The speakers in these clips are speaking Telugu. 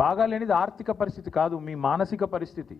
బాగాలేనిది ఆర్థిక పరిస్థితి కాదు మీ మానసిక పరిస్థితి.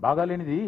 బాగాలేనిది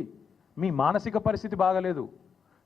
మీ మానసిక పరిస్థితి బాగాలేదు.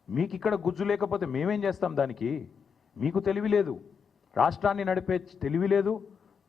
మీకు ఇక్కడ గుజ్జు లేకపోతే మేమేం చేస్తాం దానికి? మీకు తెలివి లేదు. రాష్ట్రాన్ని నడిపే తెలివి లేదు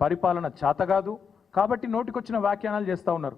పరిపాలన చేత కాదు. కాబట్టి నోటికొచ్చిన వ్యాఖ్యానాలు చేస్తూ ఉన్నారు.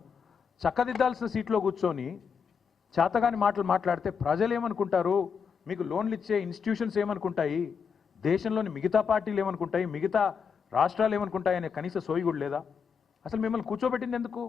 చక్కదిద్దాల్సిన సీట్లో కూర్చొని చేతగాని మాటలు మాట్లాడితే ప్రజలు ఏమనుకుంటారు మీకు లోన్లు ఇచ్చే ఇన్స్టిట్యూషన్స్ ఏమనుకుంటాయి? దేశంలోని మిగతా పార్టీలు ఏమనుకుంటాయి మిగతా రాష్ట్రాలు ఏమనుకుంటాయనే కనీస సోయి కూడా లేదా? అసలు మిమ్మల్ని కూర్చోబెట్టింది ఎందుకు?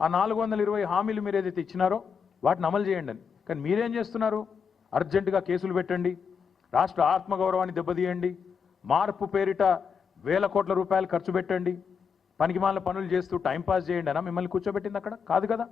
ఆ నాలుగు వందల ఇరవై హామీలు మీరు ఏదైతే ఇచ్చినారో వాటిని అమలు చేయండి అని. కానీ మీరేం చేస్తున్నారు? అర్జెంటుగా కేసులు పెట్టండి రాష్ట్ర ఆత్మగౌరవాన్ని దెబ్బతీయండి మార్పు పేరిట వేల కోట్ల రూపాయలు ఖర్చు పెట్టండి పనికిమాల పనులు చేస్తూ టైంపాస్ చేయండి అనా మిమ్మల్ని కూర్చోబెట్టింది అక్కడ? కాదు కదా.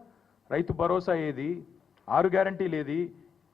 రైతు భరోసా ఏది? ఆరు గ్యారంటీ లేది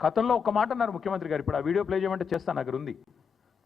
గతంలో ఒక మాట అన్నారు ముఖ్యమంత్రి గారు. ఇప్పుడు ఆ వీడియో ప్లే చేయమంటే చేస్తాను దగ్గర ఉంది.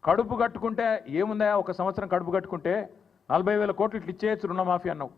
కడుపు కట్టుకుంటే ఏముందా? ఒక సంవత్సరం కడుపు కట్టుకుంటే నలభై వేల కోట్లు ఇట్లా ఇచ్చేయచ్చు రుణమాఫీ అన్నావు.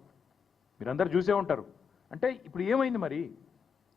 మీరందరూ చూసే ఉంటారు. అంటే ఇప్పుడు ఏమైంది మరి?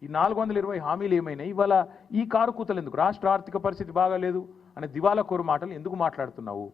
ఈ నాలుగు వందల ఇరవై హామీలు ఏమైనాయి? ఇవాళ ఈ కారు కూతలు ఎందుకు? రాష్ట్ర ఆర్థిక పరిస్థితి బాగాలేదు అనే దివాలా కోరు మాటలు ఎందుకు మాట్లాడుతున్నావు?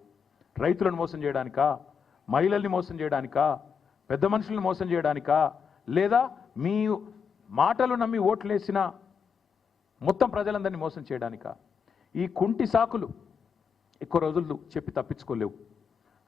రైతులను మోసం చేయడానికా? మహిళల్ని మోసం చేయడానికా? పెద్ద మనుషులను మోసం చేయడానికా? లేదా మీ మాటలు నమ్మి ఓట్లేసిన మొత్తం ప్రజలందరినీ మోసం చేయడానికా? ఈ కుంటి సాకులు ఎక్కువ రోజులు చెప్పి తప్పించుకోలేవు.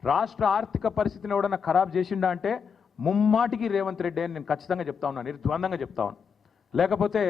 రాష్ట్ర ఆర్థిక పరిస్థితిని ఎవడన్నా ఖరాబ్ చేసిండా అంటే ముమ్మాటికి రేవంత్ రెడ్డి అని నేను ఖచ్చితంగా చెప్తా ఉన్నాను నిర్ద్వందంగా చెప్తా ఉన్నాను లేకపోతే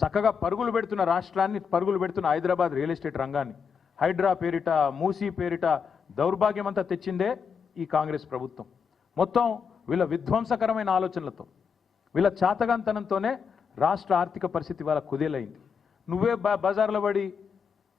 చక్కగా పరుగులు పెడుతున్న రాష్ట్రాన్ని పరుగులు పెడుతున్న హైదరాబాద్ రియల్ ఎస్టేట్ రంగాన్ని హైడ్రా పేరిట మూసీ పేరిట దౌర్భాగ్యం అంతా తెచ్చిందే ఈ కాంగ్రెస్ ప్రభుత్వం. మొత్తం వీళ్ళ విధ్వంసకరమైన ఆలోచనలతో వీళ్ళ చాతగాంతనంతోనే రాష్ట్ర ఆర్థిక పరిస్థితి వాళ్ళ కుదేలైంది. నువ్వే బ బజార్లో పడి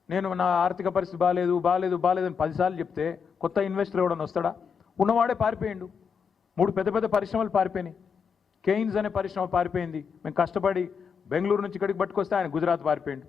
నేను నా ఆర్థిక పరిస్థితి బాగాలేదు బాగాలేదు బాగాలేదు అని పదిసార్లు చెప్తే కొత్త ఇన్వెస్టర్ ఎవడని వస్తాడా? ఉన్నవాడే పారిపోయిండు. మూడు పెద్ద పెద్ద పరిశ్రమలు పారిపోయినాయి. కెయిన్స్ అనే పరిశ్రమ పారిపోయింది. మేము కష్టపడి బెంగళూరు నుంచి ఇక్కడికి పట్టుకొస్తే ఆయన గుజరాత్ పారిపోయిండు.